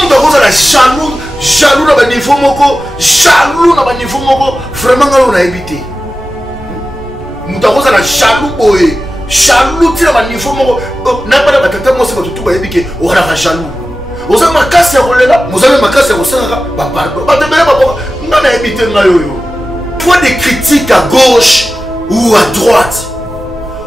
comment moto akozala jaloux jaloux na baniveau moko jaloux na baniveau moko. Vraiment ngai oyo nayebi te. Moto akozala jaloux boye jaloux ntina baniveau moko. Na bana batata mwasi bato tu bayebi ke ozalaka jaloux. Oza makasi ya kolela mozali makasi ya kosengaka bapardon bato ebele bapoka nga nayebi te ngai oyo. Point de critique à gauche ou à droite.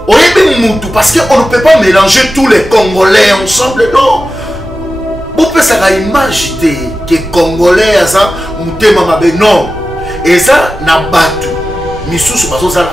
Oyebi mutu parce que on ne peut pas mélanger tous les congolais ensemble non bopesaka image te ke congolais aza motema mabe non. Eza na bato misusu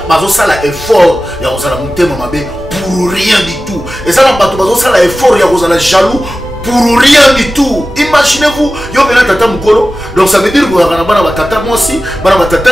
bazosala effort ya kozala motema mabe pour rien du tout. Eza na bato bazosala effort ya kozala jaloux pour rien du tout. Imaginez-vous yo mpena tata mokolo donc ça veut dire kozalaka na bana batata mwasi bana batata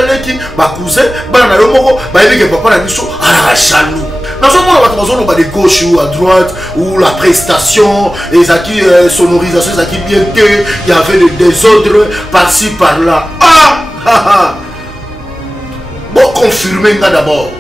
bana na yo moko bayebi ke papa na biso alaka jaloux nazomona bato bazoloba de gauche ou à droite ou la prestation ezalaki euh, sonorisation ezalaki bien te y avait le désordre par-ci par-là. Ah boconfirme nga d'abord.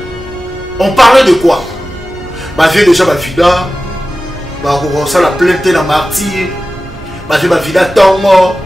On parlait de quoi? Bavie déjà bavida bakokosala plainte na martyr bavie bavida ntongo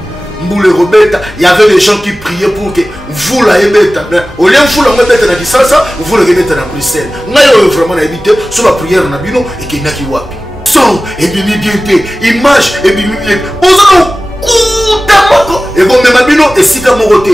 mbula ekobeta y avait des gens qui priaient pour que mvula ebeta. Olie mvula yango ebeta na kisasa mvula ekebeta na bruxelles. Ngai oyo vraiment nayebi te so bapriere na bino ekendaki wapi. Son ebimi bien te image ebimi bien te oza na okuta moko. Ekomema bino esika moko te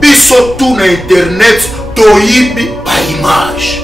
biso tu na internet toyibi baimage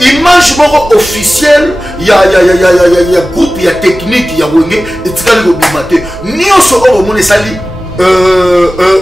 image. Moko officielle ya, ya, ya, ya, ya, ya, ya groupe ya technique ya wenge etikali kobima te. Nyonso oyo bomona esali euh, euh,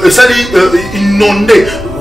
esali euh, inonde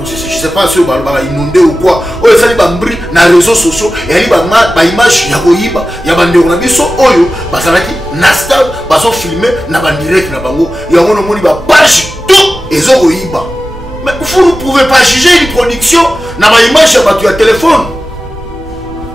je sais pas soki balobaka inonde ou quoi. Oyo esali bambri na réseaux sociaux. Eyali baimage ya koyiba ya bandeko na biso. Oyo bazalaki na stade bazofilme na bandirect na bango. Yango nomoni bapage tout ezokoyiba mais vous ne pouvez pas juger une production na baimage ya bato ya téléphone.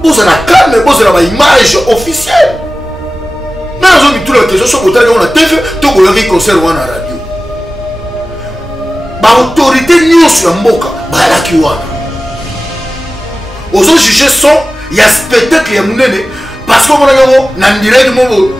Bozala calme bozala baimage officielle. Nga nazomitula question soki otali yango na tv to koyoki concert wana na radio baautorité nyonso ya mboka bayalaki wana. Ozojuge son ya spectacle ya monene parce que omona yango na ndirect moko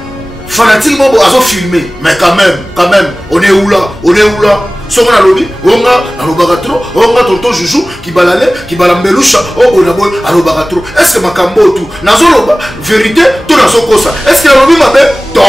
fanatique moko azofilme mais quand même quand même on est où là on est où là? Soko nalobi onga alobaka tro onga tonto juju kibala le kibala mbelusha oboye na boye alobaka tro estce makambo oyo tu nazoloba vérité to nazokosa estce nalobi mabe? To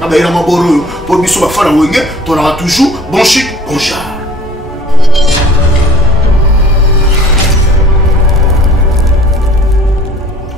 nabayela maboro oyo mpo biso bafana wenge tolaka toujours bon chic bon jar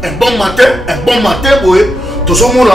un bon matin un bon matin boye tozomona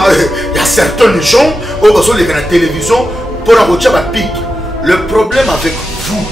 ya certains gens oyo bazoleka na télévision mpona kotia bapike le problème avec vous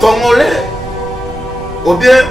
congolais ou bien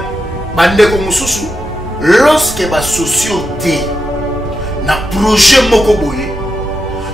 bandeko mosusu lorsque basosio te na projet moko boye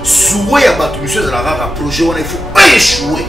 suwe ya bato misu ezalaka kaka. Projet wana il faut échouer.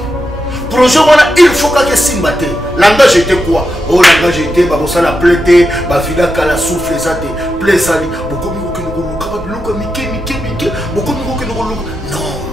Projet wana il faut kaka esimba te langage ete quoi? O langage ete bakosala ple te bavila kala souffle eza te ple esali bokomi kokende koluka babiloko ya mike mike mike. Bokomi kokende koluka. Non!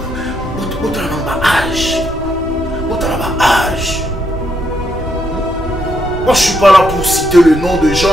Botala na baage botala baage Moi, je suis pas là pour citer le nom de gens.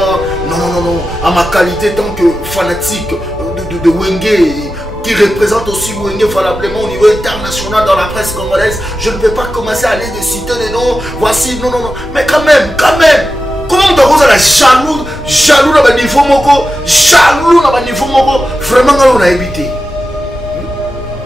Non, non, non, non. À ma qualité, tant que fanatique de, de, de Wenge, qui représente aussi valablement au niveau international dans la presse congolaise, je ne vais pas commencer à aller de citer des noms. Voici, non, non, non. Mais quand même, quand même. Comment on a la jaloux, jaloux dans le niveau moko, jaloux dans le niveau moko, vraiment, on a évité?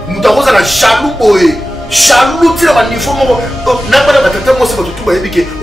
Nous avons la jaloux, boy. Jaloux, tu as niveau moko. N'a pas de batata, moi, c'est pas tout, bah,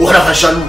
on a jaloux.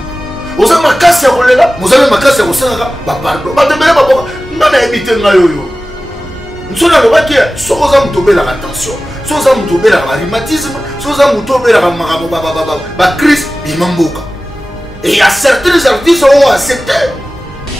oza makasi ya kolela mozali makasi ya kosengaka bapardon bato ebele baboka nga nayebi te ngai oyo soki alobaki soki oza moto obelaka tension soki oza moto obelaka barhumatisme soki oza moto obelaka makambo bacrise bima mboka. Et certains artistes ont accepté.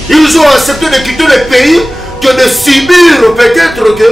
Ils ont accepté de quitter le pays que de subir peut-être que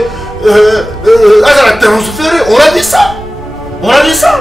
euh, euh, azala on a dit ça. On a dit ça.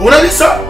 On a dit ça.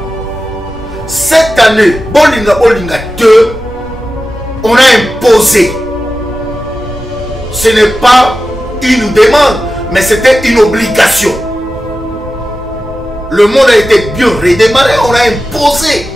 Cette année bolinga bolinga 2 on a imposé ce n'est pas une demande mais c'était une obligation. Le monde a été bien redémarré on a imposé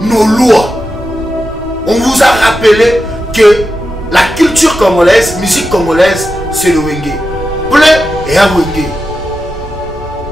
nos lois. On vous a rappelé que la culture congolaise musique congolaise c'est le wenge ple et ya wenge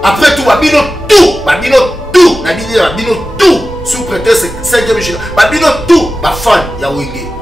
après tout babino tout babino tout babino tout sous prétexte 5e échelle babino tout bafan ya wenge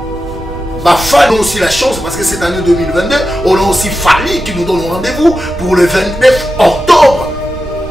bafan ont aussi la chance parce que cette année 2022 on a aussi fallu qui nous donne rendez-vous pour le 29 octobre.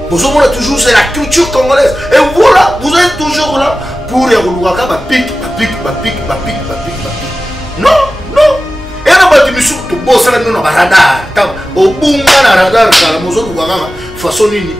Vous avez toujours c'est la culture congolaise. Et voilà vous êtes toujours là pour ya kolukaka bapic bapic bapic bapic bapic bapic non non. Ena bato misusu tobosana bino na baradar obunga na radar kala mozoluka kaka façon nini.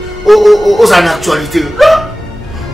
Ozala na actualité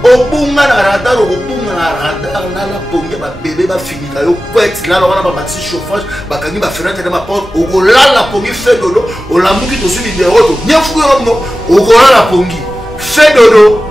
obunga na radar okobunga na radar nana ponge babebe bafinika yo kwete lala wana babatisi chauffage bakangi bafenetre na baporte okolala pongi fe dodo olamuki tozwi libero tonyefuki yono okolala pongi fe dodo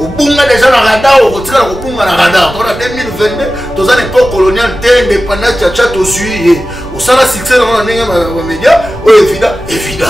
obunga deja na radar okotikala kobunga na radar. Tona 2022 toza na époque coloniale te indépendance chacha tozwi ye. Osala succès nango na ndenge bamédia oyo évida évida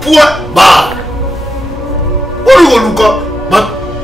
point bar oyo koluka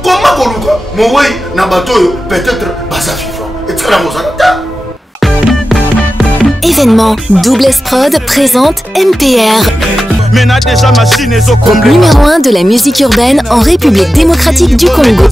koma koluka mowei na bato oyo peut-être baza vivant Événement Double Prod présente MPR. Numéro 1 de la musique urbaine en République démocratique du Congo.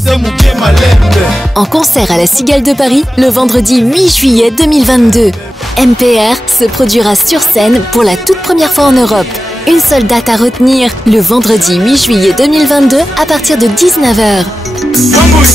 En concert à la Cigale de Paris le vendredi 8 juillet 2022. MPR se produira sur scène pour la toute première fois en Europe. Une seule date à retenir, le vendredi 8 juillet 2022 à partir de 19h.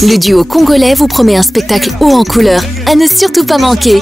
Le duo congolais vous promet un spectacle haut en couleur à ne surtout pas manquer.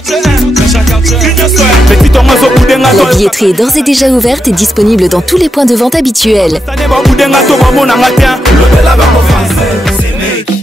La billetterie est d'ores et déjà ouverte et disponible dans tous les points de vente habituels.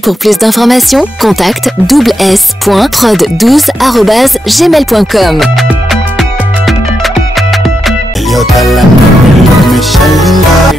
Pour plus d'informations, contacte doubles.prod12@gmail.com.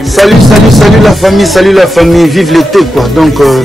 Salut, salut, salut la famille, salut la famille, vive l'été quoi. Donc, euh,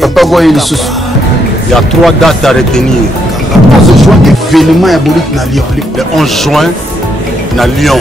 Papa Goye le sous. Il y a trois dates à retenir. Le 11 juin, événement à Boulik na Lyon. Le 11 juin, na Lyon.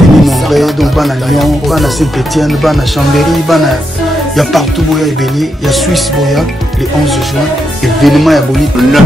Fini Montréal, donc ban à Lyon, ban à Saint-Etienne, ban à Chambéry, ban à. Il y a partout Boya et Bélier, il y a Suisse Boya, le 11 juin, événement à Boulik. Le 9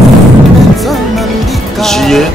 juillet,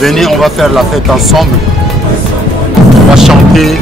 venez, on va faire la fête ensemble. Va chanter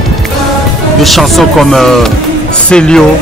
des chansons comme euh, Célio,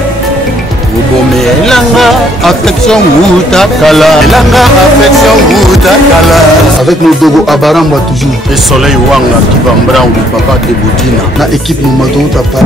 Ubome Elanga, Affection Wutakala, Elanga, Affection Wutakala. Avec nos dogo Abaramba toujours. Et Soleil Wanga, Kibambra, ou Papa de Boudina. Na équipe Momato Tapa.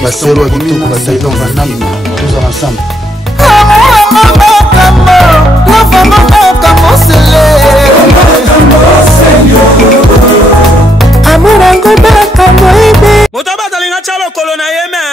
Basero à Kitoko, Bataillon Vanam, tous ensemble. Amorango bakambo ebe moto bazalinga tya lokolo na ye me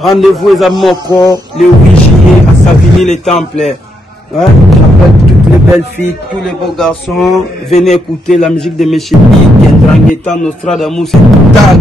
Rendez-vous eza moko le 8 juillet à Savigny. Ouais, J'appelle toutes les belles filles, tous les beaux garçons. Venez écouter la musique de Ndrangheta, Nostradamus et Tag.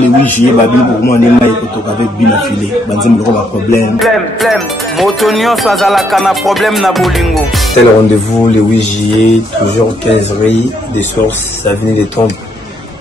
le 8 juillet ndenge ngai kotoka avec azalaka na problème na bolingo Tel rendez-vous le 8 juillet, toujours 15 rue des sources, avenue des Temples.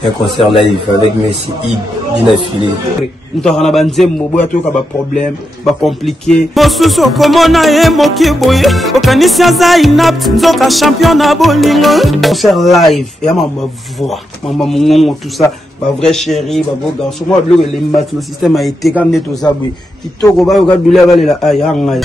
Un concert live avec Messi Id d'une affilée. moto aka na banzembo boya toyoka baproblème bacomplike mosusu okomona ye moki boye okanisi aza inapt nzoka champion na bolingo. Concert live eya mambo ya voix mambo ya mongongo tout ça. Bavrai chéri bavo garçon mwa biloko elembati na système ya eteka nde toza boye. Kitoko bayoka dule balela ayanga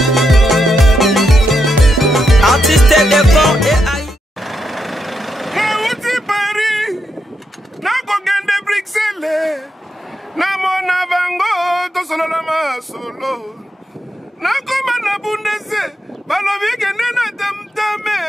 artiste masolo. Nakoma na bundese balobi na tamtame.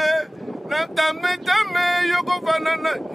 Na tametame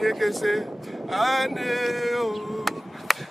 nyekese. Aneo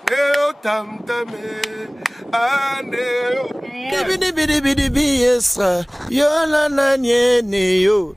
neo tamtame. Aneo yo.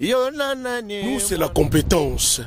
Nous, c'est la compétence.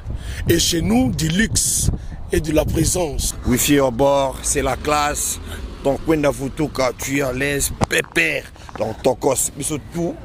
Et chez nous, du luxe et de la présence. Wifi au bord, c'est la classe. Donc, Wenda Futuka, tu es à l'aise, pépère. Donc, Tokos, mais surtout,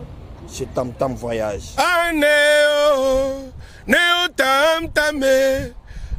c'est Tam Tam Voyage. aneo neo tamtame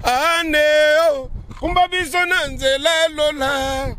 aneo kumba biso na nzela lola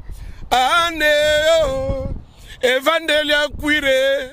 aneo evandeli akwire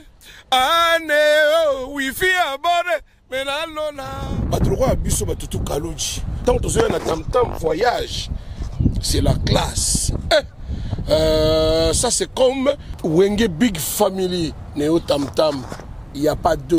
aneo wifi abore bato lokola ya biso bato tukaloji ntango tozoya na tamtam voyage. C'est la classe. Eh, euh, ça c'est comme wenge big family. Neo tamtam il y a pas deux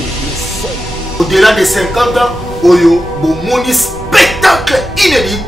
au-delà de 50 ans oyo bomoni spectacle inédit.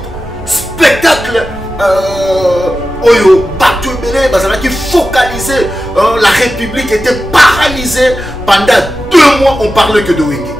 Spectacle euh, oyo ebele bazalaki focalisé euh, la république était paralysée. Pendant deux mois on parlait que de wenge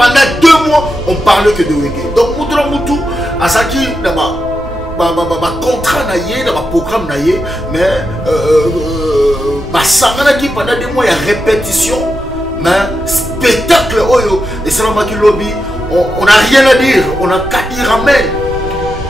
pendant deux mois on parlait que de wenge donc mutu na mutu azalaki na bacontrat na ye na baprogramme na ye mais basanganaki pendant deux mois ya répétition mais spectacle oyo esalamaki lobi on n'a rien à dire on n'a qu'à dire amen.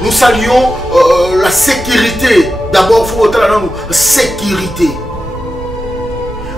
Nous saluons euh, la sécurité. D'abord faut otala nanu sécurité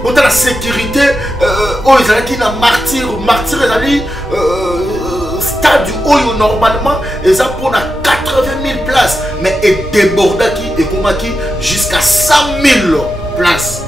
otala sécurité oyo ezalaki na martyre martyre ezali stade oyo normalement eza mpona 80 000 places. Mais edébordaki ekomaki jusqu'à 100 000 places.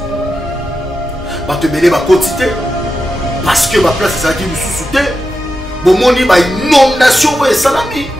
Bato ebele bakoti te parce que baplace ezalaki lisusu te bomoni bainondation oyo esalami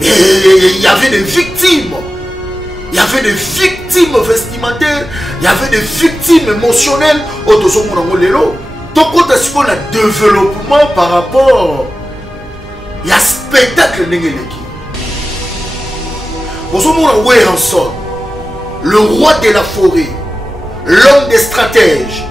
il y avait des victimes il y avait des victimes vestimentaires il y avait des victimes émotionnelles. Tozomona yango lelo tokota sikoyo na développement par rapport spectacle ndenge eleki bozomona weranson le roi de la forêt l'homme des stratèges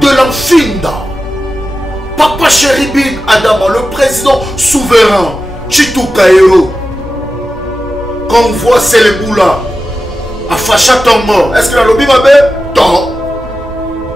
de l'Amfinda, Papa Cheribin Adama, le président souverain, Chitou Voit Seleboula, à Facha mort, est-ce que la lobby va bien Non.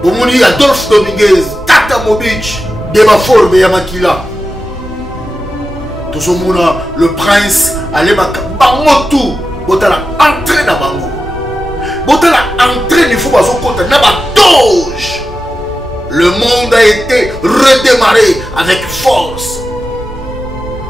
Bomoni Adolphe Dominguez, Tata Mobich, Debafor Yamakila. Tout ce monde, le prince, allez, bango tout, botala entrée dans bango. Botala faut pas compter, na. Le monde a été redémarré avec force.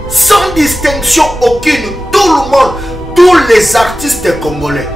Sans distinction aucune. Tout le monde, tous les artistes congolais.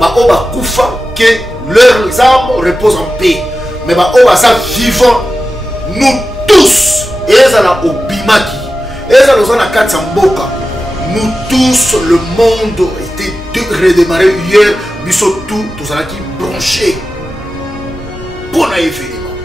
Bao bakufa que leurs âmes reposent en paix. Mais bao baza vivant nous tous. Ezala obimaki. Ezala oza na kati ya mboka. Nous tous le monde était redémarré hier. Biso tout tozalaki branché. Mpo na événement.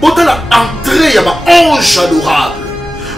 Botala entrée ya baange adorable.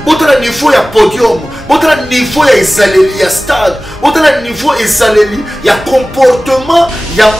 Botala niveau ya podium. Botala niveau ya ezaleli ya stade. Botala niveau ezaleli ya comportement ya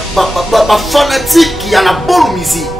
bafanatique ya la bonne musique.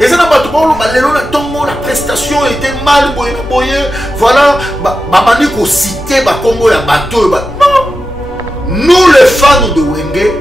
Eza na bato baoloba lelo na ntongo na prestation ete mal boye na boye. Voilà babandi kosite bakombo ya bato oyo non! Nous les fans de wenge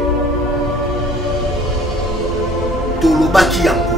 tolobaki yango.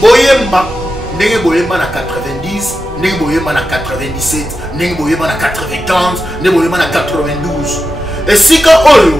Boyemba ndenge boyemba na 90 ndenge boyemba na 97 ndenge boyemba na 95 ndenge boyemba na 92 esika oyo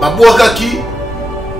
babwakaki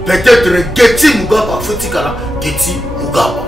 peut-être geti mugaba fo etikala geti mugaba.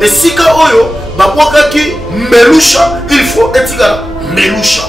Esika oyo babwakaki melusha il faut etikala melusha.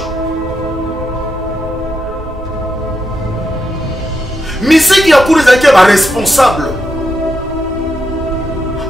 Misiki ya kuna ezalaki ya baresponsable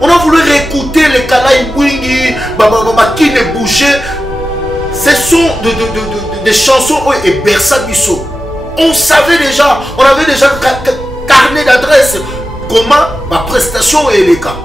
on a voulu réécouter les Kalaï Bwingi, Bakine Bouger. Ce sont de, de, de, des chansons et Bersa Bisso. On savait déjà, on avait déjà un carnet d'adresse. Comment ma prestation est les cas.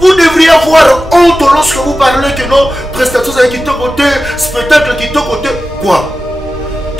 Vous devriez avoir honte lorsque vous parlez que non, prestation qui est côté, spectacle qui côté. Quoi?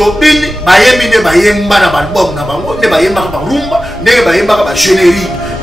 Tobini bayembi nde bayemba na balbum na bango nde bayembaka barumba ndenge bayembaka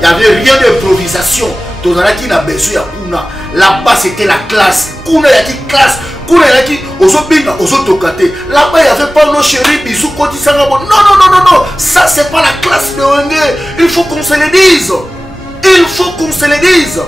rien d'improvisation. Tozalaki na besoin ya kuna. Là-bas c'était la classe. Kuna yaki classe. Kuna yaki ozobinga ozotoka te. Là-bas y avait pas no chéri bisu kotisanga bo non non non non non. Ça c'est pas la classe de wenge. Il faut qu'on se le dise. Il faut qu'on se le dise.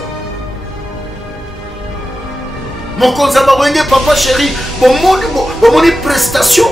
Mokonzi ya bawenge papa chéri bomoni prestation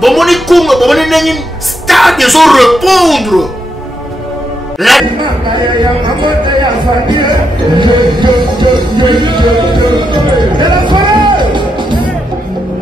bomoni kunga bomoni ndenge stade ezorépondre la...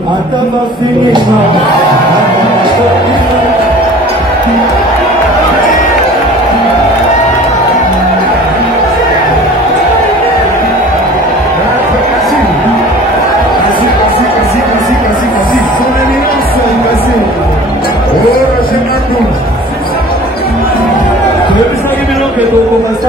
Atama finima.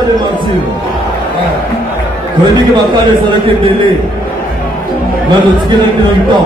Mentir toyebi ke bapare ezalaki ebele na totikelaki na ntan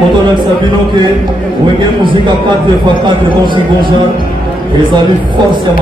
po tolakisa bino ke wenge muzika 4 fa 4 bonsi bonza ezali force ya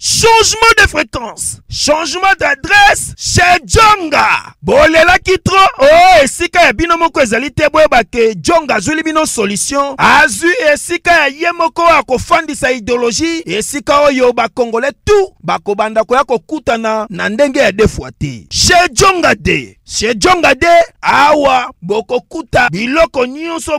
Changement de fréquence, changement d'adresse. Chez Jonga. bolelaki tro o oh, esika ya bino moko ezali te boyeba ke jonga azwili bino solution. Azwi esika ya ye moko akofandisa ideologie esika oyo bakongole tu bakobanda koya kokutana na ndenge ya defwa te chez jonga de chez jonga de awa bokokuta biloko nyonso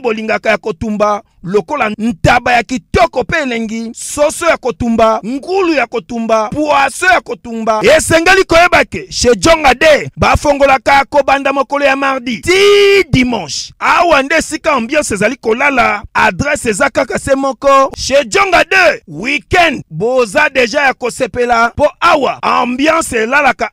bolingaka ya kotumba lokola ntaba ya kitoko mpe elengi soso ya kotumba ngulu ya kotumba pwaso ya kotumba. Esengeli koyeba ke chez jonga de bafongolaka kobanda mokolo ya mardi ti dimanche awa nde esika ambiance ezali kolala. Adrese eza kaka se moko. Chez jonga 2 weekend. Boza deja ya kosepela. Mpo awa ambiance elalaka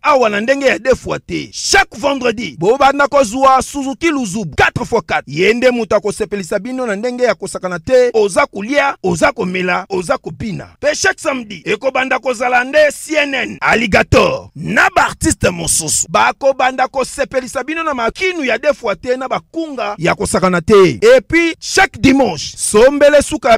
awa na ndenge ya defwa te chaque vendredi bobanda kozwa suzuki luzubu. 4x4 ye nde moto akosepelisa bino na ndenge ya kosakana te. Oza kolia oza komela oza kopina. Mpe chaque samedi ekobanda kozala nde cnn alligator. Na baartiste mosusu. Bakobanda kosepelisa bino na makinu ya defwa te na bakunga ya kosakana te epuis chaque dimanche sombele suka ya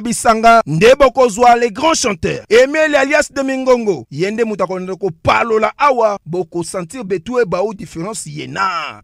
bisanga nde bokozwa le grand chanteur emile alias de mingongo ye nde moto akonde kopalola awa bokosentir betu ebau différence ye na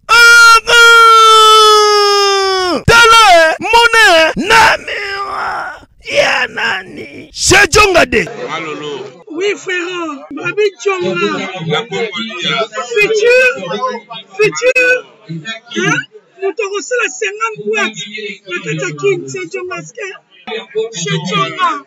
tala mone na miwa ya nani shejonga de Malolo. Oui, frère. Babi Djonga. Futur. Futur. Moto akosala 50 boîte na kati ya kinte jongaske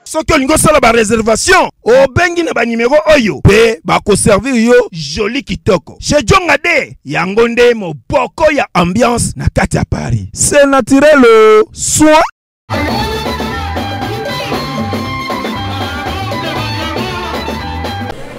soki olingi osala bareservation obengi na banimero oyo mpe bakoservir yo joli kitoko. Chez jonga de yango nde moboko ya ambiance na kati ya paris. C'est naturel soin.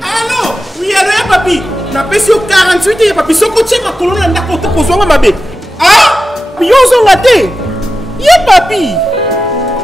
Alo yalo ya papi napesi yo 48 ya papi soki otie makolo na ndako kozwanga mabe. Ah! Yo ozonga te. Ye papi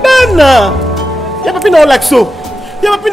bana. Ya papi na olakso ya papi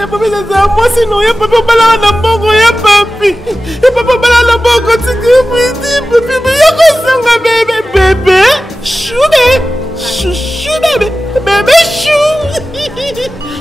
ya papi nazala mwasi no ya papi obalaka na mbongo ya papi. Ya papi obalaka na mbongo papi ya kozonga bebe bebe shube shushu bebe shu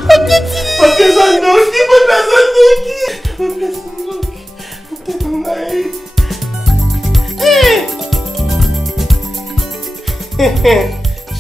papi eza ndoki eza ndoki eza ndoki motema ngai.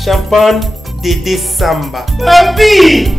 Champagne Dédé Samba. Papi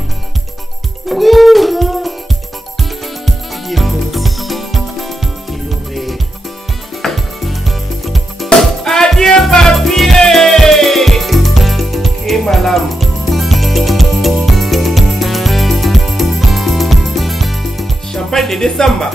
Champagne Dédé Samba.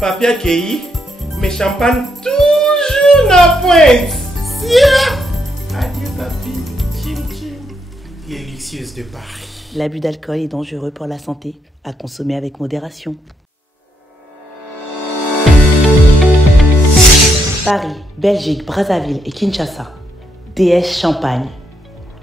Papi accueilli, mais champagne toujours na pointe. L'abus d'alcool est dangereux pour la santé, à consommer avec modération. Paris, Belgique, Brazzaville et Kinshasa. DS Champagne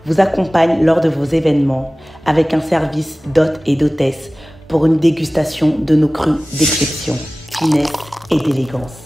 vous accompagne lors de vos événements avec un service d'hôte et d'hôtesse pour une dégustation de nos crus d'exception, finesse et d'élégance.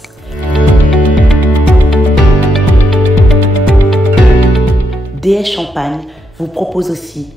DS Champagne vous propose aussi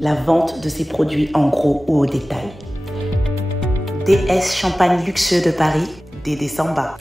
la vente de ses produits en gros ou au détail. DS Champagne luxueux de Paris, Dédé Samba.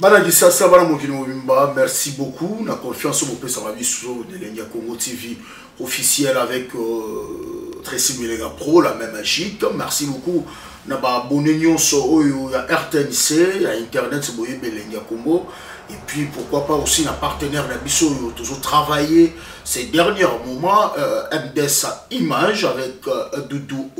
Bana kisasa bana mokili mobimba merci beaucoup. Na confiance bopesaka biso delenge ya congo tv officiel avec euh, tracy milenga pro la même chic merci beaucoup. Na baabone nyonso oyo ya rtnc ya internet boyebi elenge ya congo. Et puis pourquoi pas aussi na partenaire na biso oyo tozotravailler ces derniers moments euh, mds image avec euh, doudou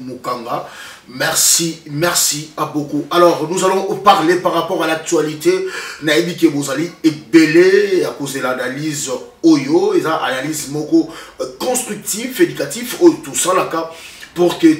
mukanga merci merci à beaucoup alors nous allons parler par rapport à l'actualité nayebi ke bozali ebele à cause de l'analyse oyo eza analyse moko euh, constructif éducatif oyo tosalaka pour que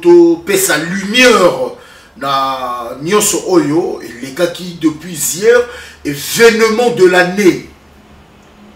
topesa lumière na nyonso oyo elekaki depuis hier événement de l'année.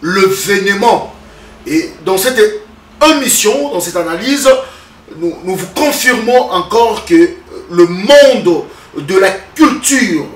Le vénement. Et dans cette émission, dans cette analyse, nous, vous confirmons encore que le monde de la culture,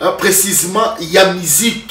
hein, précisément Yamizik,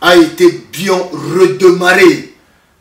a été bien redémarré.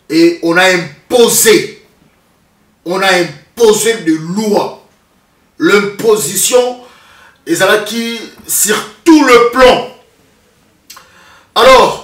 Et on a imposé, on a imposé des lois. L'imposition est qui sur tout le plan. Alors,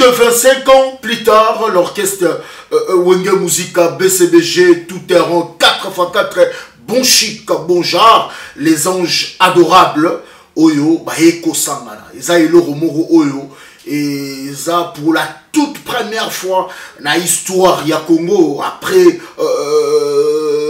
de 25 ans plus tard, l'orchestre euh, euh, Wenge Musica, BCBG, tout terrain, 4x4, bon chic, bon genre, les anges adorables, Oyo, Baeko Sangana. Eza eloro moko Oyo, et ça pour la toute première fois dans l'histoire ya Congo, après euh,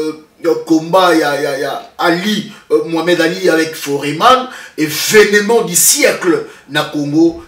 combat, il y a, Ali, euh, Mohamed Ali avec Foreman, événement du siècle na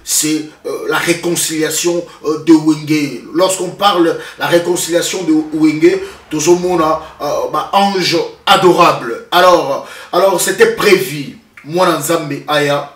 c'est euh, la réconciliation euh, de Wenge. Lorsqu'on parle la réconciliation de Wenge, tout le monde a ange adorable. Alors, alors c'était prévu, moi Nzambe Aya,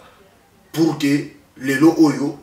pour que les Oyo,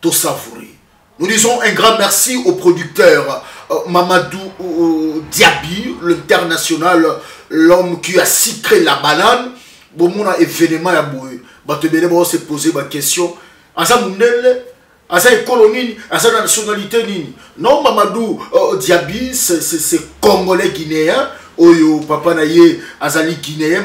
tout savourer. Nous disons un grand merci au producteur euh, Mamadou euh, Diaby, l'international, l'homme qui a sucré la banane. Bon, mon événement à boué. Bah, te bien, se poser ma question. Asa mundele, asa école nini, asa nationalité nini. Non, Mamadou euh, Diaby, c'est congolais guinéen. Oyo papa na ye azali guinéen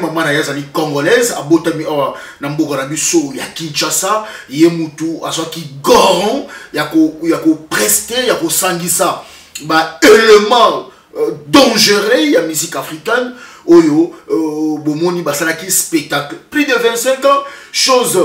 mama na ye azali congolaise abotami awa na mboka na biso ya kinshasa. Ye mutu azwaki goron ya kopreste ya kosangisa baélément euh, dangereux ya musique africaine. Oyo euh, bomoni basalaki spectacle. Plus de 25 ans chose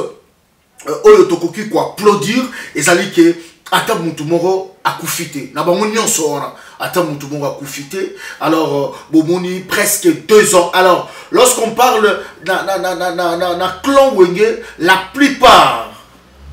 euh, oyo tokoki koapplaudir ezali ke ata mutu moko akufi te na bango nyonso wana ata mutu moko akufi te alors euh, bomoni presque deux ans. Alors lorsqu'on parle na, na, na, na, na, na, na clan wenge la plupart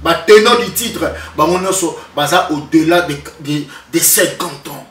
batenant du titre bango nyonso baza au-delà de, de, de 50 ans.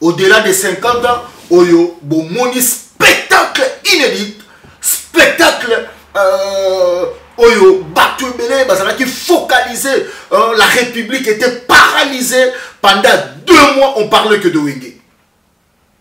Au-delà de 50 ans oyo bomoni spectacle inédit spectacle euh, oyo bato bazalaki focalisé euh, la république était paralysée. Pendant deux mois on parlait que de wenge.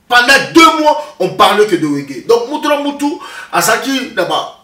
Pendant deux mois on parlait que de wenge. Donc mutu na mutu azalaki na ba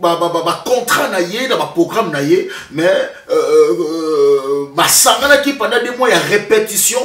bacontrat na ye na baprogramme na ye mais euh, basanganaki pendant deux mois ya répétition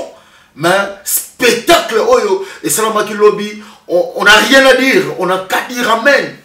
mais spectacle oyo esalamaki lobi on n'a rien à dire on n'a qu'à dire amen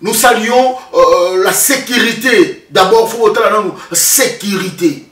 nous saluons euh, la sécurité. D'abord faut otala nanu sécurité.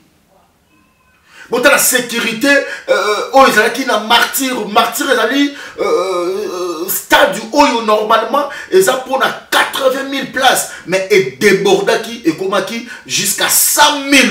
Botala sécurité euh, oyo ezalaki na martyre martyre ezali euh, stade oyo normalement eza mpona 80 000 places. Mais edébordaki ekomaki jusqu'à 100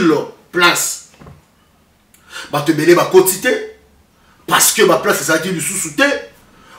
000 places. Bato ebele bakoti te parce que baplace ezalaki lisusu te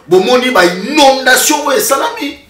bomoni bainondation oyo esalami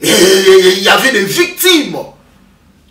il y avait des victimes.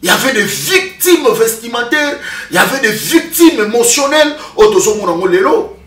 Il y avait des victimes vestimentaires. Il y avait des victimes émotionnelles. Au lelo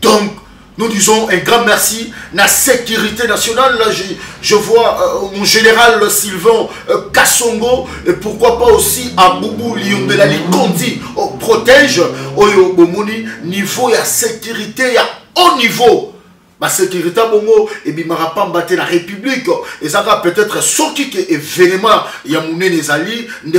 donc nous disons un grand merci la sécurité nationale. Là je, je vois euh, mon général Sylvain euh, Kassongo. Et pourquoi pas aussi Aboubou Liondelali Kondi. Oh, protège. Oyo bomoni niveau ya sécurité ya haut niveau basécurité bongo ebimaka pamba te na république. Ezaka peut-être soki ke événement ya monene ezali nde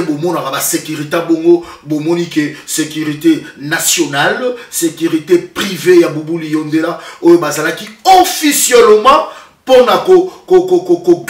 bomonaka basécurité bongo bomoni ke sécurité nationale sécurité privée ya bubuli yondela oyo bazalaki officiellement mpona kogarantir ko, ko, ko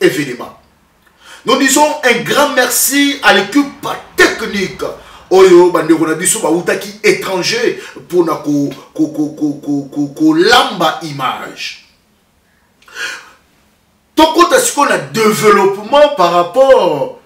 événement. Nous disons un grand merci à l'équipe technique oyo bandeko na biso bautaki étranger mpona kolamba image. Tokota sikoyo na développement par rapport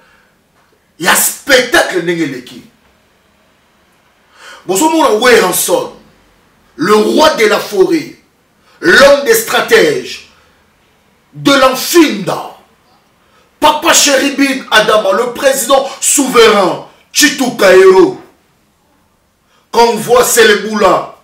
ya spectacle ndenge eleki. Bozomona weranson le roi de la forêt l'homme des stratèges de l'enfinda papa cheribin adama le président souverain Chitukaero, quand on voit Seleboula,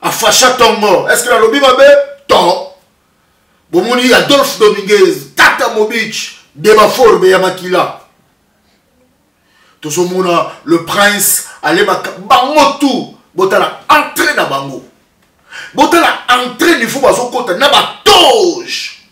à Facha Tongo, est-ce que la lobby va bien Tant. Bomoni Adolphe Dominguez, Tata Mobich, Deba Forbe Yamakila. tozomona le prince alebaka bango tu botala entré na bango. Botala entré niveau bazokota na batoge.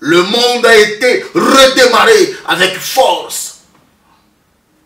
Le monde a été redémarré avec force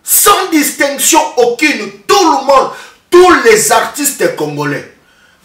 sans distinction aucune tout le monde tous les artistes congolais.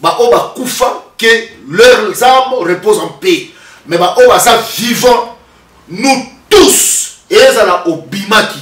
Baoyo bakufa que leurs âmes reposent en paix. Mais baoyo baza vivant nous tous ezala obimaki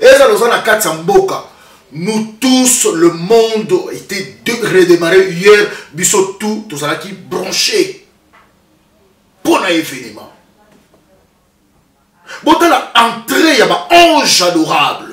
ezala oza na kati ya mboka nous tous le monde était redémarré hier biso tout tozalaki branché. Mpo na événement. Botala entrée ya baange adorable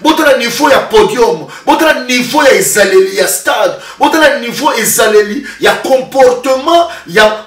botala niveau ya podium botala niveau ya ezaleli ya stade botala niveau ezaleli ya comportement ya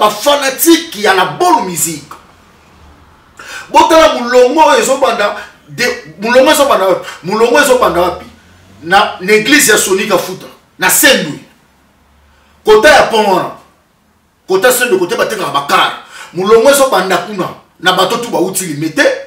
bafanatique ya la bonne musique. Botala mulongo oyo ezobanda mulongo ezobanda wapi? Mulongo ezobanda wapi? Na église ya sonika futa na sendwi kota ya pont wana kota sendwi kote batekaka bakar mulongo ezobanda kuna na bato tu bauti limete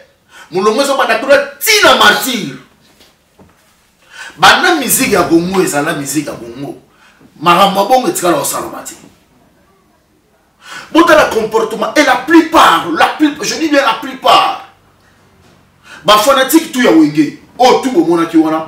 molongo ezobanda kuna ntina martyre banda miziki ya kongo ezala miziki ya kongo makambo ya bongo etikala kosalama te botala comportement et la plupart la plupart je dis bien la plupart. Bafanatike tu ya wenge. Oyo tu bomonaki wana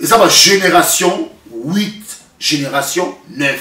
eza bagénération 8 génération 9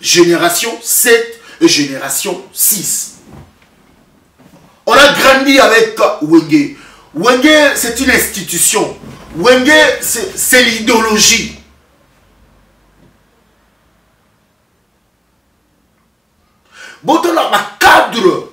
génération 7 et génération 6 on a grandi avec Wenge. Wenge, c'est une institution. Wenge, c'est l'idéologie. botola bacadre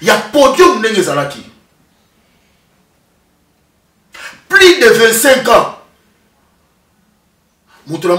ya podium ndenge ezalaki plus de 25 ans moto na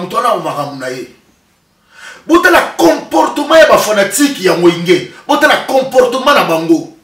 moto comportement ya bafanatike ya moinge botala comportement na bango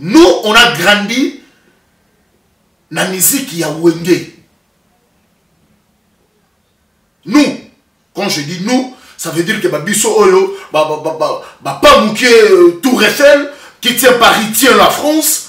nous on a grandi na miziki ya wenge. Nous quand je dis nous ça veut dire que babiso oyo bapa moke euh, tour eiffel qui tient paris tient la france.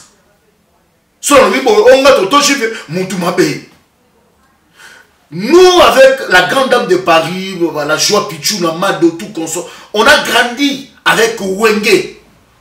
Nous avec la grande dame de paris la joie pichuna mado tout consort on a grandi avec wenge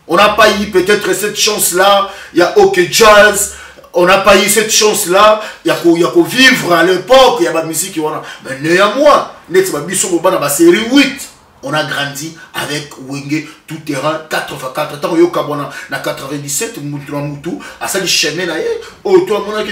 on n'a pas eu peut-être cette chance-là, il y a OK Jazz, on n'a pas eu cette chance-là, il y a qu'à vivre à l'époque, il y a la musique. Mais néanmoins, la série 8, on a grandi avec Wenge tout terrain 84 tant yo kabona na 97 mutu na mutu chemin na ye oh toi mona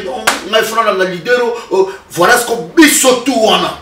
la leader voilà ce qu'on biso tout wana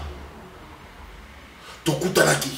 tokutanaki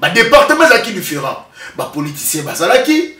ba département ezalaki différent? Bapoliticien bazalaki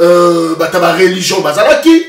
euh, bato ya bareligion bazalaki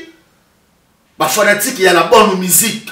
bafanatike ya la bonne musique.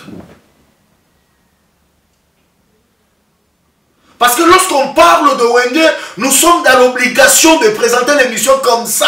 Parce que lorsqu'on parle de Wenge nous sommes dans l'obligation de présenter l'émission comme ça.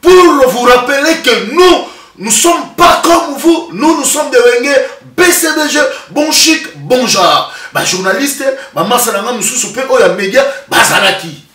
Pour vous rappeler que nous nous sommes pas comme vous. Nous nous sommes de Wenge. BCBG bon chic bon genre. Bajournaliste bamasa na nga mosusu mpe oyo ya média bazalaki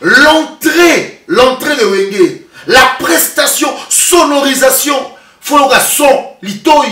l'entrée, l'entrée de Wenge, la prestation, sonorisation, faut le son, litoi,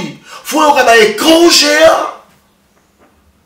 faut le écran géant.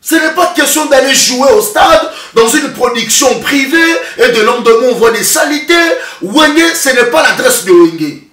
Ce n'est pas question d'aller jouer au stade dans une production privée et de lendemain on voit des salités. Wenge, ce n'est pas l'adresse de Wenge.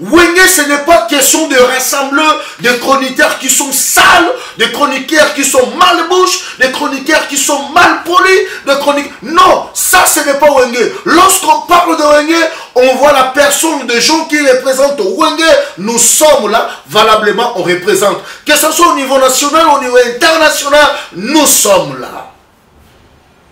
Wenge, ce n'est pas question de rassembler des chroniqueurs qui sont sales, des chroniqueurs qui sont mal bouches, des chroniqueurs qui sont mal polis, des chroniqueurs... Non, ça ce n'est pas Wenge. Lorsqu'on parle de Wenge, on voit la personne de gens qui représentent Wenge. Nous sommes là, valablement, on représente. Que ce soit au niveau national, au niveau international, nous sommes là.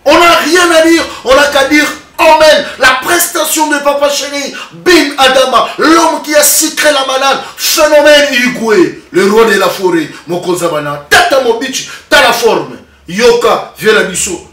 On n'a rien à dire, on n'a qu'à dire Amen. La prestation de Papa Chéri, Bin Adama, l'homme qui a sucré la banane, phénomène Igwe, le roi de la forêt, Mokozabana, Tata Mobichi, t'as la forme, Yoka, viens la bisso.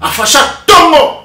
Afacha Tomo.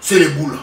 C'est les boules.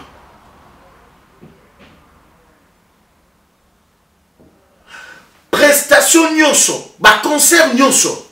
Prestation nyonso, ba concert nyonso,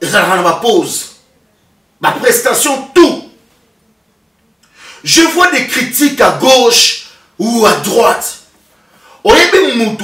ezalaka na bapause baprestation tout. Je vois des critiques à gauche ou à droite.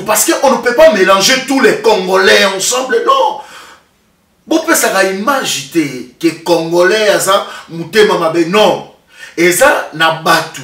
Parce qu'on ne peut pas mélanger tous les congolais ensemble non. Bopesaka image te ke congolais aza motema mabe non. Eza na bato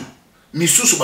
misusu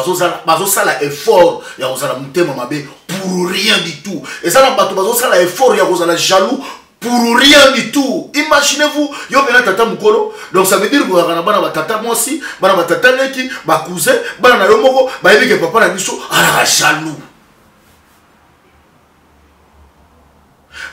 bazosala effort ya kozala motema mabe pour rien du tout. Eza na bato bazosala effort ya kozala jaloux pour rien du tout. Imaginez-vous yo mpena tata mokolo donc ça veut dire kozalaka na bana batata mwasi bana batata leki bacousin bana na yo moko. Bayebi ke papa na biso alaka jaloux.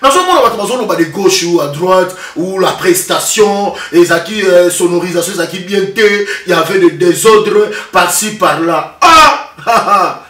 Nazomona bato de gauche ou à droite ou la prestation ezalaki euh, sonorisation ezalaki bien te y avait de désordre par-ci par-là. Ah!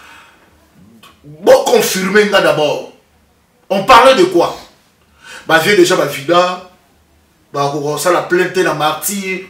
Boconfirme nga d'abord. On parlait de quoi? Bavie déjà bavida bakokosala plainte na martyre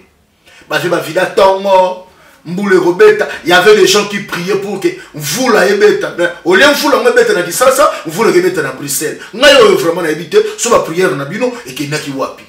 bavie bavida ntongo mbula ekobeta y avait des gens qui priaient pour que mvula ebeta olie mvula yango ebeta na kisasa mvula ekebeta na bruxelles. Ngai oyo vraiment nayebi te so bapriere na bino ekendaki wapi.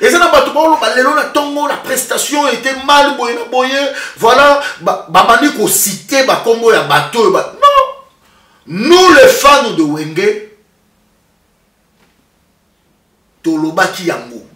Eza na bato baoloba lelo na ntongo la prestation était mal boye na boye voilà babandi kosite bakombo ya bato oyo non nous les fans de wenge tolobaki yango.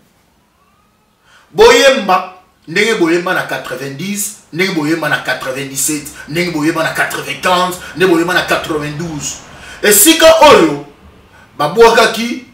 Boyemba ndenge boyemba na 90 ndenge boyemba na 97 ndenge boyemba na 95 ndenge boyemba na 92 esika oyo babwakaki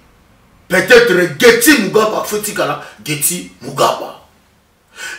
peut-être geti mugaba fo etikala geti mugaba.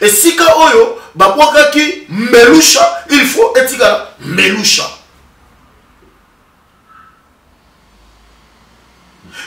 Esika oyo babwakaki melusha il faut etikala melusha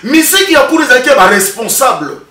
misiki ya kuna ezalaki ya baresponsable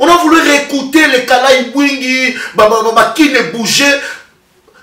on a voulu réécouter les Kalaï Bwingi, Bakine Bouger.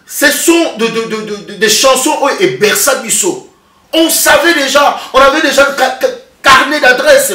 Ce sont de, de, de, de, des chansons et Bersa Bisso. On savait déjà, on avait déjà un carnet d'adresse.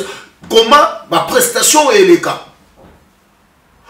Comment? Ma prestation est les cas.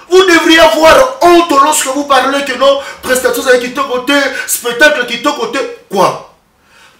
Vous devriez avoir honte lorsque vous parlez que non, prestation qui est côté, spectacle qui côté. Quoi?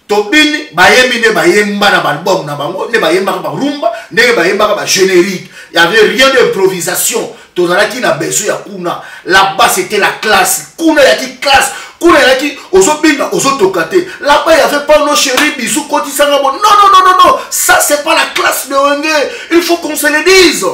Tobini bayembi nde bayemba na balbum na bango nde bayembaka barumba ndenge bayembaka bagénérique y avait rien d'improvisation. Tozalaki na besoin ya kuna. Là-bas c'était la classe. Kuna eyaki classe. Kuna eyaki ozobinga ozotoka te. Là-bas y avait pas no chéri bisu kotisanga bo. Non non non non non. Ça c'est pas la classe de wenge. Il faut qu'on se le dise.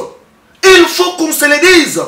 Il faut qu'on se le dise.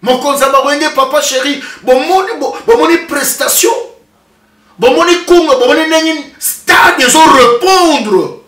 Mokonzi ya bawenge papa chéri bomoni bomoni prestation bomoni kunga bomoni ndenge stade ezorépondre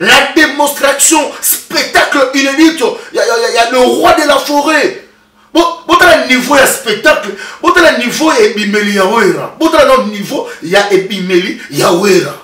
la démonstration spectacle inédite ya, ya, ya, ya le roi de la forêt. Botala niveau ya spectacle. Botala niveau ya ebimeli ya wera. Botala na niveau ya ebimeli ya wera.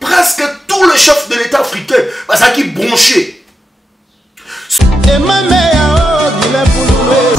Presque tous les chefs de l'état africain bazalaki branché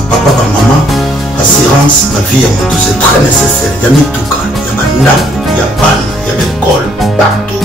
papa bamama assurance na vie ya moto c'est très nécessaire. Ya mituka ya bandako ya bana ya baekole partout.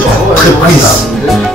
Ya baentreprise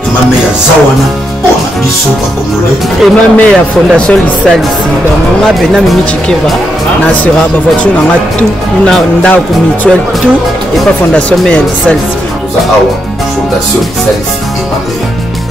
emame yaza wana mpona biso bakongole emame ya fondation lisalisi bangonga bena mimi chikeva na assura bavoiture nanga tout na ndako mutuel tout. Epa fondation me ya lisalisi toza awa fondation lisalisi emame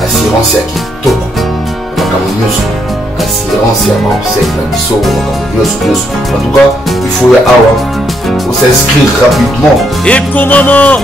assurance ya kitoko makambo nyonso assurance ya baobsèque na biso makambo nyonso nyonso en tout cas il faut ya awa os'inscrire rapidement. Ekomama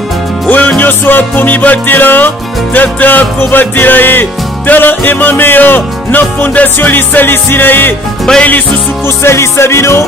oyo nyonso akomi batela? Tata akobatela ye tala emameya na fondation lisalisi na ye baye lisusu kosalisa bino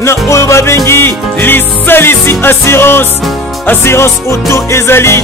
na oyo babengi lisalisi assurance. Assurance auto ezali.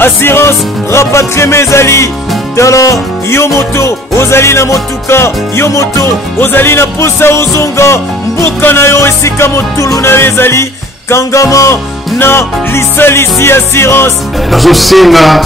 Assurance rapatrieme ezali tala yo moto ozali na motuka yo moto ozali na posa ozonga. Mboka na yo esika motulu na yo ezali kangama na lisalisi assurance. Nazosenga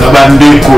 na bandeko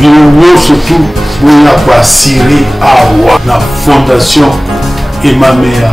bino nyonso tu boya koasire awa na fondation emameya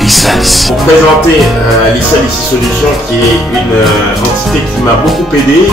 lisalisi. Pour présenter euh, Solutions, qui est une euh, entité qui m'a beaucoup aidé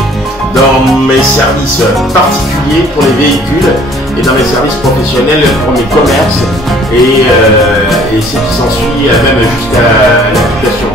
dans mes services particuliers pour les véhicules et dans mes services professionnels pour mes commerces et, euh, ce qui s'ensuit euh, même jusqu'à l'application.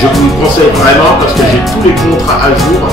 je vous le conseille vraiment parce que j'ai tous les contrats à jour.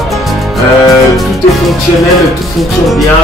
Euh, tout est fonctionnel, tout fonctionne bien,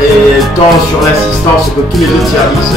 et tant sur l'assistance que tous les autres services.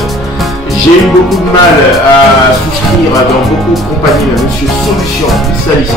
J'ai eu beaucoup de mal à souscrire dans beaucoup de compagnies, Monsieur Solution, celle ici,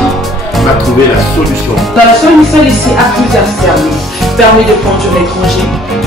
trouvé la solution. Dans la solution ici a plusieurs services. Permis de conduire étranger,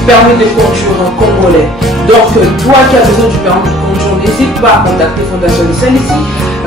permis de conduire en congolais. Donc, euh, toi qui as besoin du permis de conduire, n'hésite pas à contacter Fondation Licel ici.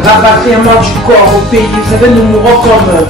Rapatriement du corps au pays. Vous savez, nous mourons comme. euh,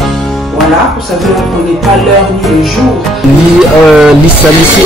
voilà, vous savez, on ne connaît pas l'heure ni le jour. Li- euh,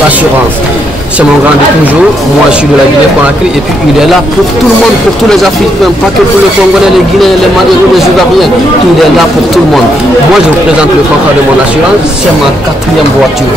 Assurance. C'est mon grand de toujours. Moi, je suis de la Guinée-Conakry et puis il est là pour tout le monde, pour tous les Africains, pas que pour les Congolais, les Guinéens, les Maliens ou les Ivoiriens. Il est là pour tout le monde. Moi, je vous présente le contrat de mon assurance. C'est ma quatrième voiture.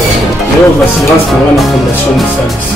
leo bassurance nanga na fondation misalisi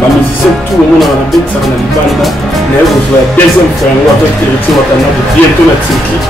bamusicien tout le monde anabetisaka na libanda naye kozwa ya deuxième fois yango avec héritier wakanabo bientôt na turquie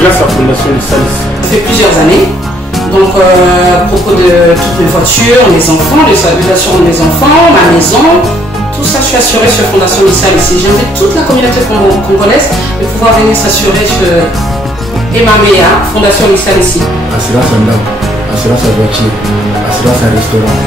grâce à fondation misalisi Ça fait plusieurs années. Donc, euh, à propos de toutes mes voitures, les enfants, les habitations des enfants, ma maison, tout ça, je suis assurée sur Fondation Missal ici. J'invite toute la communauté congo- congolaise de pouvoir venir s'assurer chez Emamea, Fondation Missal ici. assurance ya ndako assurance ya voiture. Assurance ya restaurant.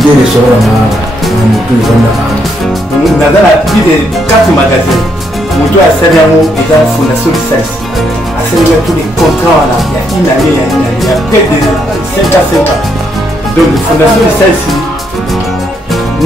Bien restaurant na na moto evanda naza na plus de 4 magasin moto asali yango eza fondation lisalisi asaleli tous les contrats wana ya une année ya une année. Ya près de 5 à 5 ans. Donc fondation lisalisi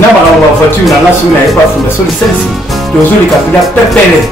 na makambo ya voiture nanga soki nayeba fondation lisalisi tozolika mpena pepele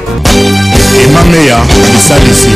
emameya lisalisi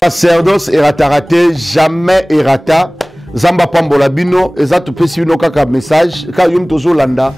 sacerdoce erataka te jamais erata. Nzambe apambola bino eza topesi bino kaka message. Kaka yo moto ozolanda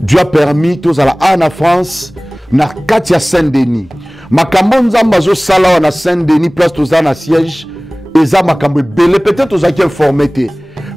dieu a permis tozala awa na france na kati ya saint denis makambo nzambe azosala awa na saint denis place toza na siège eza makambo ebele. Peut-être tozalaki informé te.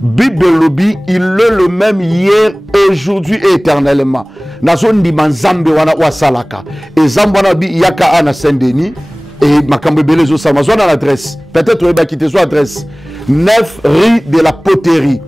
Bible elobi il est le même hier aujourd'hui et éternellement. Nazondima nzambe wana oyo asalaka ezambe wana bi yaka awa na saint denis e makambo ebele ezosalama zwa na adresse peut-être oyebaki te zwa adresse. 9 rue de la poterie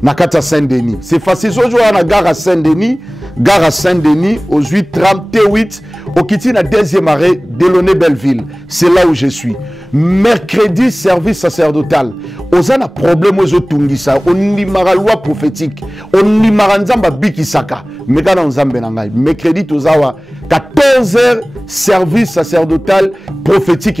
na kati ya saint denis c'est facile. Oya na gare ya saint denis gare ya saint denis ozwi 38 okiti na deuxième arrêt delone belleville. C'est là où je suis. Mercredi service sacerdotal. Oza na problème oyo ezotungisa ondimaka loi prophétique. Ondimaka nzambe abikisaka meka na nzambe na ngai mercredi toza awa 14 heures service sacerdotal prophétique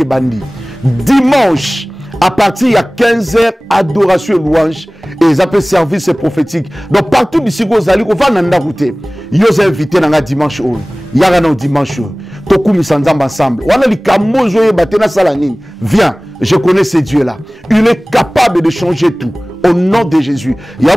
ebandi dimanche à partir ya 15 heures adoration et louange. Et eza mpe service prophétique. Donc partout bisika ozali kovanda na ndako te yo oza invité na nga dimanche oyo yaka na dimanche oyo tokumisa nzambe ensemble. Wana likambo ozoyeba te nasala nini viens je connais ce dieu là il est capable de changer tout au nom de jésus. Ya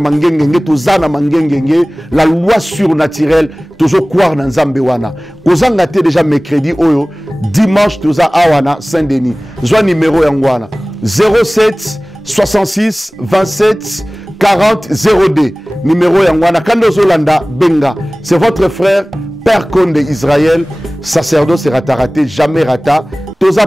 mangengenge mangengenge la loi surnaturelle tozokware na nzambe wana. Kozanga déjà mercredi oyo dimanche toza awa na saint denis zwa numero yango wana. 07 66 27 40 02 numero yango wana. Kandi ozolanda benga c'est votre frère père konde israël sacerdoce erataka te jamais rata. Toza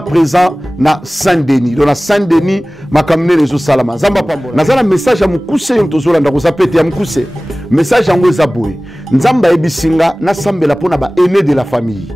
présent na saint denis donc na saint denis makambo nene ezosalama nzambe apambola naza na message ya mokuse oyo tozolanda koza pete ya mokuse message yango eza boye. Nzambe ayebisi nga nasambela mpo na baene de la famille.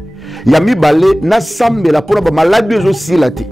Ya mibale nasambela mpo na bamaladi oyo ezosila te.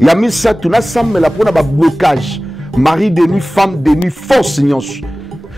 Ya misato nasambela mpo na bablocage mari de nuit femme de nuit force nyonso.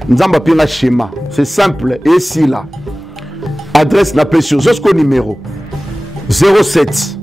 Nzambe apie nga schéma. C'est simple esila adresse napesi yo zosko numéro 07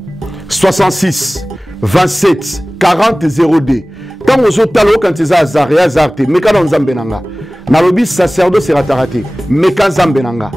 66 27 40 02 ntango ozotala okanisi eza azar ya azar te meka na nzambe na nga nalobi sacerdoce erataka te meka nzambe na nga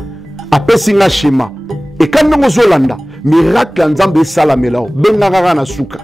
apesi nga schéma eka ndenge ozolanda miracle ya nzambe esalamela o benga kaka na suka.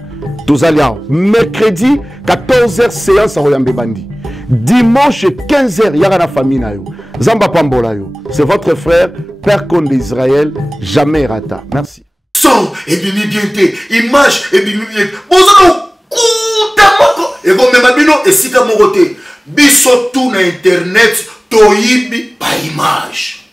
Tozali awa mercredi 14h séance akoyamba ebandi dimanche 15h yaka na famille na yo nzambe apambola yo c'est votre frère père conde d'israël jamais rata merci. Son ebimi bien te image ebimi bien te bozana okuta moko ekomema bino esika moko te biso tu na internet toyibi baimage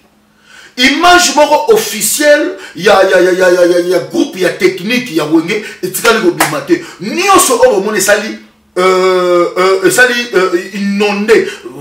image. Moko officielle ya, ya, ya, ya, ya, ya, ya groupe ya technique ya wenge etikali kobima te. Nyonso oyo bomona esali euh, euh, esali euh, inonde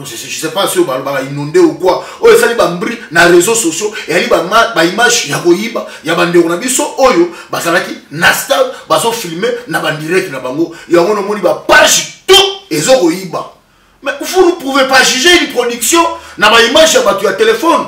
je sais, je sais pas si balobaka inonde ou quoi. Oyo esali bambri na réseaux sociaux eyali baimage ya koyiba ya bandeko na biso oyo bazalaki na stade bazofilme na bandirect na bango. Yango nomoni bapage tout ezokoyiba. Mais vous ne pouvez pas juger une production na baimage ya bato ya téléphone.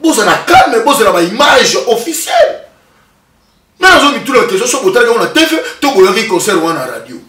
Bozala calme bozala baimage officielle. Nga nazomitula question so botalaki yango na tv to boyoki concert wana na radio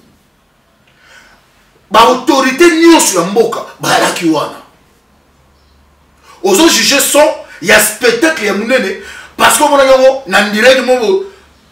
baautorité nyonso ya mboka bayalaki wana. Ozojuge son ya spectacle ya monene parce que omonaki yango na ndirect moko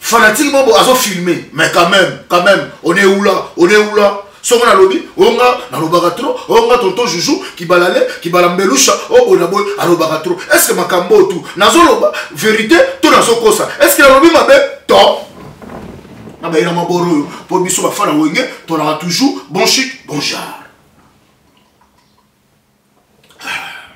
fanatique moko azofilme mais quand même quand même on est où là on est où là? Songo nalobi onga nalobaka trop. Onga tonton juju kibalale kibala mbelusha oboye na boye alobaka trop. Est ce que makambo oyo tu nazoloba vérité to nazokosa est ce que nalobi mabe? To na bayina maboro oyo mpo biso bafana wenge tolaka toujours. Bon chic bon jar.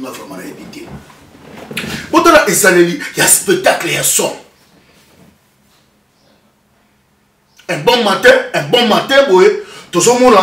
Nga vraiment nayebi te botala ezaleli ya spectacle ya son. Un bon matin un bon matin boye tozomona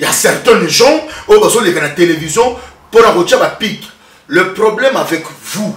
ya certains gens oyo bazoleka na télévision mpona kotia bapik le problème avec vous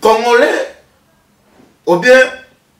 congolais ou bien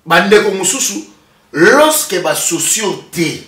bandeko mosusu lorsque basosio te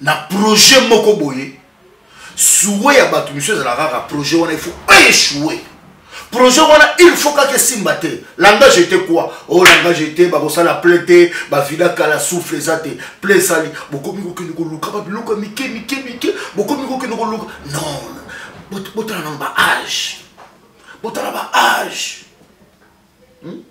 na projet moko boye suwe ya bato misu ezala kaka projet wana il faut échouer. Projet wana il faut kaka esimba te. Langage ete quoi? O langage ete bakosala ple te bavila kala souffle eza te. Ple esali bokomi kokende koluka babiloko ya mike mike mike bokomi kokende koluka. Non botala nano baage botala baage hmm?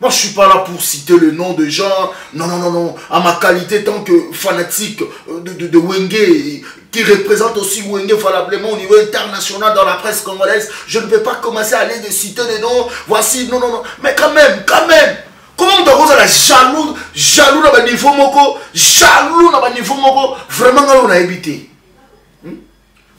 Moi, je suis pas là pour citer le nom de gens. Non, non, non, non. À ma qualité, tant que fanatique de, de, de Wenge, qui représente aussi Wenge valablement au niveau international dans la presse congolaise, je ne vais pas commencer à aller de citer des noms. Voici, non, non, non. Mais quand même, quand même. Comment on a la jaloux, jaloux dans le niveau moko, jaloux dans le niveau moko, vraiment, on a évité.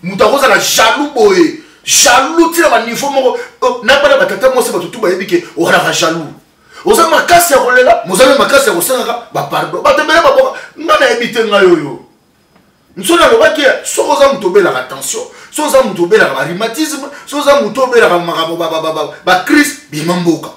Moutarosa la jaloux boye, jaloux dans le niveau moko. N'a pas de batata, moi c'est pas tout, bayebi que on a jaloux. Oza makasi ya kolela. Mozali makasi ya kosengaka bapardon bato ebele baboka nga nayebi te ngai oyo. Nsoni alobaki soki oza moto obelaka tension soki oza moto obelaka barhumatisme soki oza moto obelaka makambo bacrise bima mboka.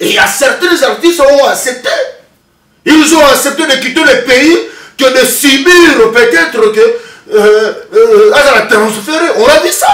Et y a certains artistes ont accepté. Ils ont accepté de quitter le pays que de subir peut-être que euh, euh, azala transféré on a vu ça.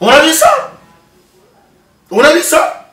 On a vu ça. On a vu ça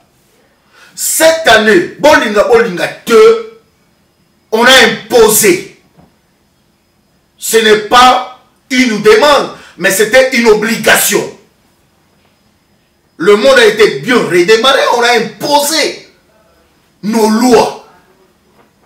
cette année bolinga bolinga te on a imposé. Ce n'est pas une demande mais c'était une obligation. Le monde a été bien redémarré on a imposé nos lois.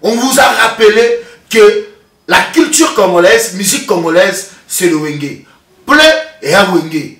On vous a rappelé que la culture congolaise musique congolaise c'est le wenge. Plein et à wenge.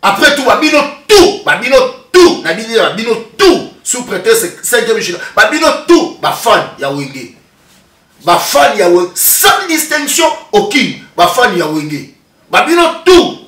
Après tout babino tout babino tout nabini babino tout sous prétexte cinquième china babino tout bafan ya wenge bafan ya wenge sans distinction aucune bafan ya wenge babino tout.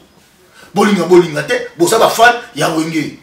Bolinga bolinga te boza bafan ya wenge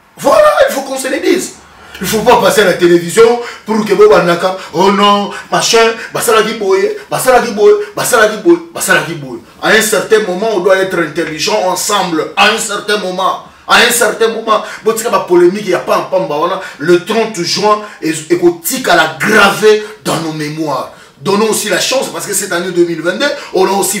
voilà il faut qu'on se le dise. Il faut pas passer à la télévision pour que bobanaka oh non machin basalaki boye basalaki boye basalaki boye basalaki boye. À un certain moment on doit être intelligent ensemble à un certain moment à un certain moment botika bapolémique ya pampamba wana le 30 juin ekotikala gravé dans nos mémoires Donnons aussi la chance, parce que cette année 2022, on a aussi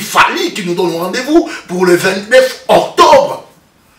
fallu qu'ils nous donnent rendez-vous pour le 29 octobre.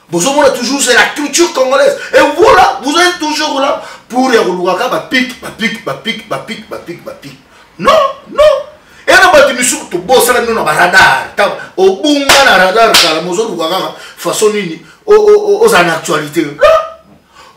Vous avez toujours, la culture congolaise. Et voilà, vous êtes toujours là pour les roulouaka, bah pique, bah pique, bah pique, bah pique, bah pique, bah pique. Non, non. Et là, bah, tu tu bosses là, nous, on a radar. Au bunga, na radar, kala, mozo, roulouaka, façon nini, aux en actualité. Non.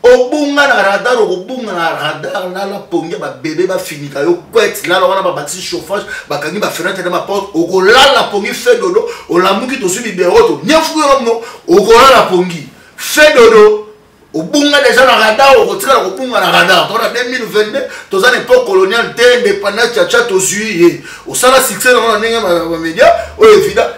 obunga na radar okobunga na radar nala pongi babebe bafinika yo kwete lala wana babakisi chauffage bakangi bafenetre na baporte okolala pongi fe dodo. Olamuki tozwi libero to nyefuku yono okolala pongi fe dodo. Obunga deja na radar okotikala kobunga na radar. Tona 2022 toza na époque coloniale te indépendance chacha tozwi ye. Osala succès nango na ndenge bamédia oyo évida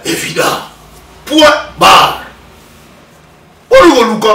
évida point bar oyo koluka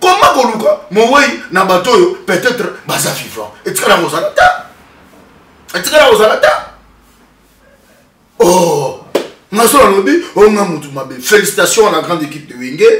koma koluka mowei na bato oyo peut-être baza vivant. Etikala kozala ta etikala kozala ta oh maso nalobi onga motu mabe. Félicitations à la grande équipe de wenge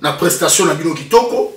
na prestation na bino kitoko.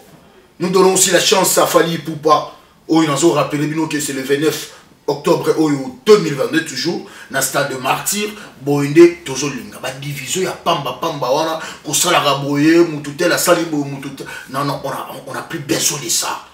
Nous donnons aussi la chance à fali poupa. Oyo nazo rappeler bino que c'est le 29 octobre oyo 2022 toujours na stade de martyr boye nde tozolinga badivision ya pambapamba wana kosalaka boye mutu tel asali boye mutu te. Non non on a, on a plus besoin de ça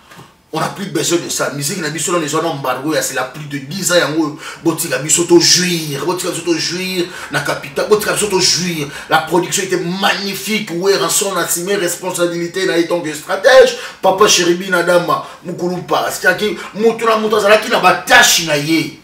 on a plus besoin de ça. Musique na biso nano eza na embargo. Ya cela plus de 10 ans yango. Oyo botika biso tojuire botika biso tojuire na capital botika biso tojuire la production était magnifique. We ranson assume responsabilité na ye tant que stratège. Papa cheribi na dama mokulu pasi tiaki moto na moto azalaki na batashe na ye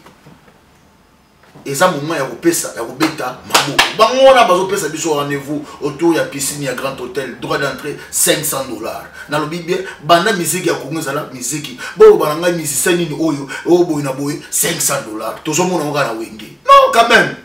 eza moment ya kopesa ya kobeta maboko. Bango wana bazopesa biso rendez-vous autour ya piscine ya grand hôtel droit d'entrée 500 dollars. Nalobi bien banda miziki ya kongo ezala miziki boyoba na ngai musicien nini oyo oyo boye na boye 500 dollars. Tozomona ngo na wenge non quand même.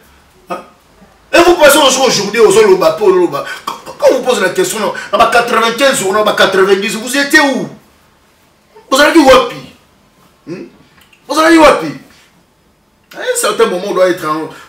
Et vous pensez aujourd'hui ozoloba pe oloba quand vous pose la question na ba 95 ou na ba 90 vous étiez où? Ozalaki wapi? Ozalaki wapi À un certain moment, on doit être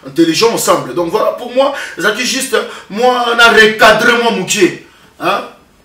intelligent ensemble. Donc voilà, pour moi, c'est juste, moi, on a recadrement Moutier. Hein?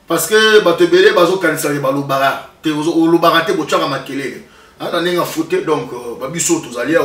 Parce que, Batebele, Bazo, Kansari, Balobara, Olobara, Tebochara, Makelele. Hein, on a foutu, donc, euh, Babiso, tous alliés,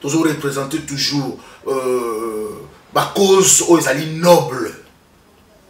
toujours représenter toujours, euh, ma cause, oh, aux alliés nobles.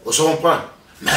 On se comprend. Mais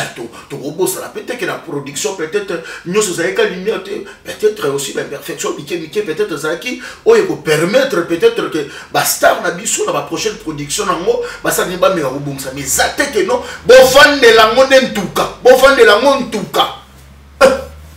tokobosana peut-être la production peut-être nyonso ezalaki lumière peut-être aussi baimperfection mike mike peut-être ezalaki oyo ekopermettre peut-être ke bastar na biso na baprochaine production nango basali bameka kobongisa mais eza te ke no bovandela yango nde ntuka bovandela yango ntuka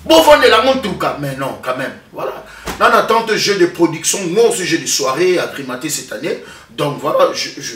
bovandela yango ntuka mais non quand même. Voilà. En attente jeu de production non ce jeu de soirée agrimaté cette année. Donc voilà je, je,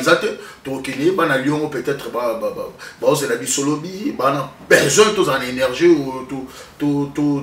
eza te tokende bana liongo peut-être baozela biso lobi bana besoin tozala na énergie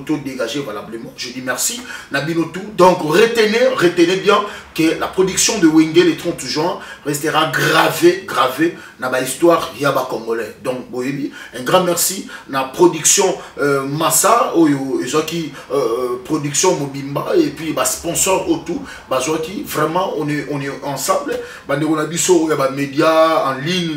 todégager valablement. Je dis merci na bino tout donc retenez retenez bien que la production de wenge le 30 juin restera gravée gravée na bahistoire ya bacongolais donc boyebi un grand merci na production euh, massa oyo ezwaki euh, production mobimba et puis basponsor autour bazwaki vraiment on est, on est ensemble. Bandeko na biso oyo ya bamédia en ligne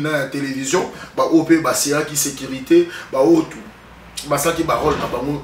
na télévision baoyo mpe baseyaki sécurité Bassaki Barol,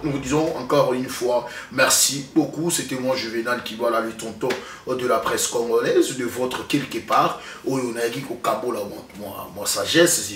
nous disons encore une fois merci beaucoup. C'était moi, Juvenal, qui voilà le tonton de la presse congolaise, de votre quelque part. Où on a dit qu'au Cabo, là, moi, sagesse,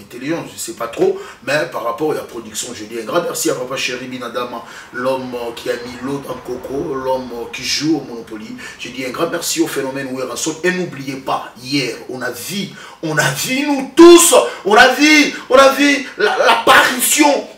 intelligence, je ne sais pas trop. Mais par rapport à la production, je dis un grand merci à Papa Chéri Binadama, l'homme qui a mis l'eau en coco, l'homme qui joue au Monopoly. Je dis un grand merci au phénomène Ouerason. Et n'oubliez pas, hier, on a vu, on a vu, nous tous, on a vu, on a vu l'apparition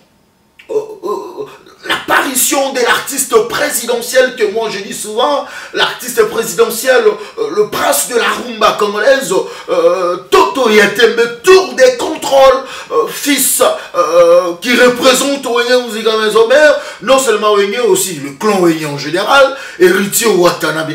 de l'artiste présidentiel que moi je dis souvent, l'artiste présidentiel, euh, le prince de la rumba congolaise, euh, Toto Yatembe, tour des euh, fils euh, qui représente Wenye Muzika Mesomer, non seulement Wenye, aussi le clan Wenye en général, héritier Watanabe.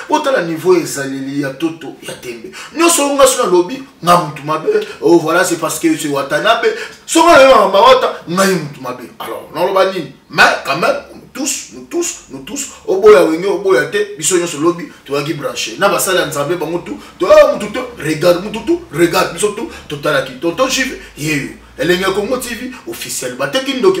Autant la niveau ezaleli ya Toto Yatembe. Nous sommes dans le lobby, Ngamutumabe, oh voilà, c'est parce que c'est Watanabe, Mawata, Ngamutumabe. Alors, non le mais quand même tous nous tous nous tous oboya wenge oboya te biso nyonso lobi toyaki branché na basali ya nzambe bango tu toya mutu to regarde mutu tu regarde biso tu totalaki tonton jive yeyo elenge ya congo tv officiel bateki ndoki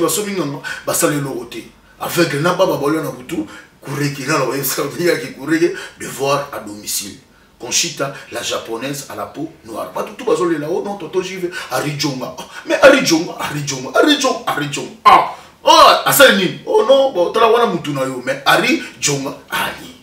basomi nganga basali eloko te aveugle na baba bolio na butu kureki na loyaki kureke devoir à domicile Conchita, la japonaise à la peau noire. Pas tout bazole là, oh non, Toto vais. Arijonga. Mais Arijonga, Arijonga, Arijonga, Arijonga. Ah! Oh, asali nini? Oh non, bon, tala wana mutu na yo, mais Arijonga, Ali.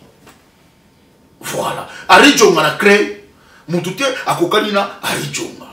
Voilà. Arijonga na crée. Mutu te akokani na Arijonga.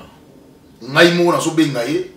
Ngai mo na so benga ye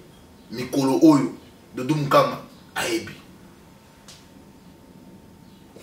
mikolo oyo Dumkanga ayebi.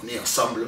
On est ensemble.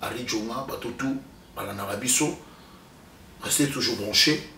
Arijonga, batotu, balanaka biso. Restez toujours branchés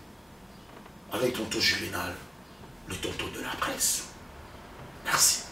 avec tonton Juvenal, le tonton de la presse. Merci.